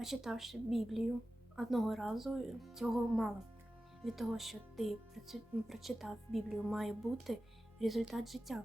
Почитавши Біблію одного разу, цього мало. Від того, що ти прочитав Біблію, має бути результат життя.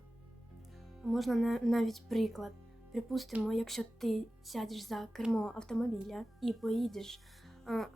Можна на- навіть приклад. Припустимо, якщо ти сядеш за кермо автомобіля і поїдеш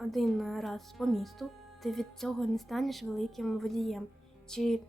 один раз по місту, ти від цього не станеш великим водієм чи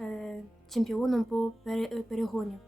е, чемпіоном по пере- перегонів.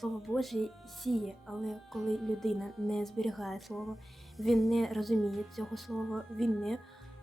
Слово Боже сіє, але коли людина не зберігає слово, він не розуміє цього слова, він не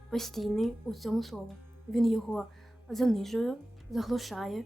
постійний у цьому слові. Він його занижує, заглушає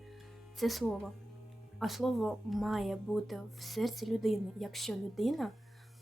це слово. А слово має бути в серці людини. Якщо людина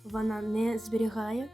вона не зберігає,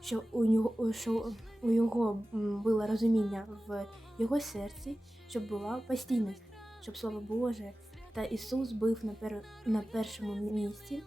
що у нього що у його було розуміння в його серці, щоб була постійність, щоб слово Боже та Ісус був на, пер, на першому місці,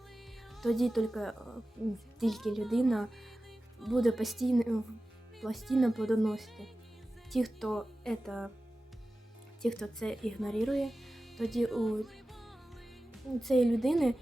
тоді тільки, е, тільки людина буде постійно, постійно плодоносити. Ті, хто это, ті, хто це ігнорує, тоді у, у цієї людини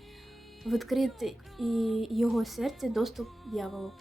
відкрити і його серце доступ дьяволу.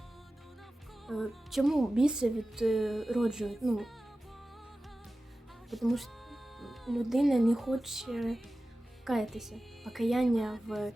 Е, Чому біси відроджують? Ну, тому що людина не хоче каятися. Покаяння в,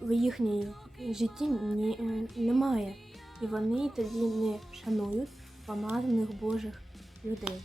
в їхній житті ні, е, немає. І вони тоді не шанують помазаних Божих людей.